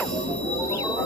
あ。